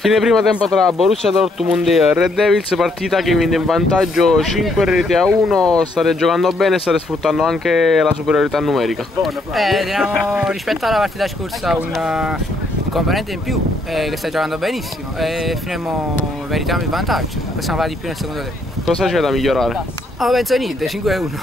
Fine primo tempo tra Borussia Dortmund e Red Devils, partita che viene in vantaggio 5 reti a 1, state giocando bene e state sfruttando anche la superiorità numerica. Eh, teniamo rispetto alla partita scorsa un, uh, componente in più eh, che sta giocando benissimo e finiremo, meritiamo il vantaggio, possiamo fare di più nel secondo tempo. Cosa c'è da migliorare? Oh, penso niente, 5 a 1.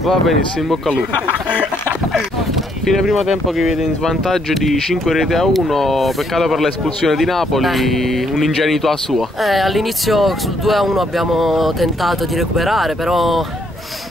Va benissimo, in bocca al lupo. Fine primo tempo che vede in svantaggio di 5 reti a 1, peccato per l'espulsione di Napoli, un'ingenuità sua. Eh, all'inizio sul 2 a 1 abbiamo tentato di recuperare, però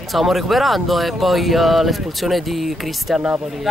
stavamo recuperando e poi uh, l'espulsione di Cristian Napoli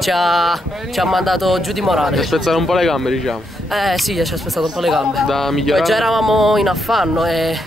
ci ha, ci ha, mandato giù di morale. Ci ha spezzato un po' le gambe diciamo. Eh sì, ci ha spezzato un po' le gambe. Da migliorare? Poi già eravamo in affanno e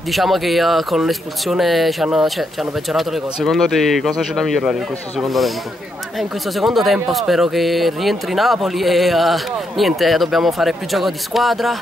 diciamo che uh, con l'espulsione ci hanno, cioè, ci hanno, peggiorato le cose. Secondo te cosa c'è da migliorare in questo secondo tempo? Eh, in questo secondo tempo spero che rientri Napoli e uh, niente, dobbiamo fare più gioco di squadra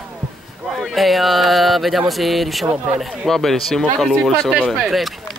e uh, vediamo se riusciamo bene. Va benissimo, bocca al lupo il secondo tempo.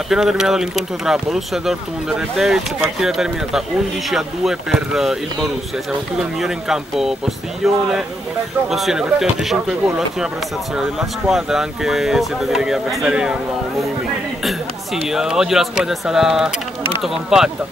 Appena terminato l'incontro tra Borussia Dortmund e Red Devils, partita terminata 11 a 2 per il Borussia. Siamo qui con il migliore in campo Postiglione. Postiglione per te oggi 5 gol, ottima prestazione della squadra, anche se da dire che gli avversari erano movimenti. Sì, oggi la squadra è stata molto compatta,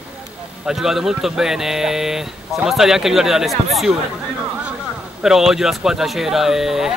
ha giocato molto bene, siamo stati anche aiutati dall'espulsione, però oggi la squadra c'era e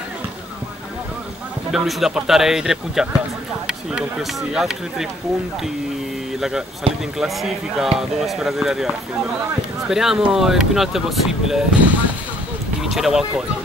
abbiamo riuscito a portare i tre punti a casa. Sì, con questi altri tre punti la salita in classifica dove sperate di arrivare a? Speriamo il più in alto possibile di vincere qualcosa.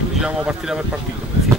Diciamo partita per partita? Sì,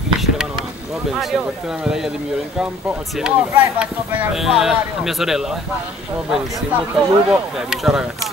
di crescere mano a mano. Va bene, per te la medaglia di migliore in campo, a sì. eh, la mia sorella. Va benissimo, in bocca al lupo, ciao ragazzi.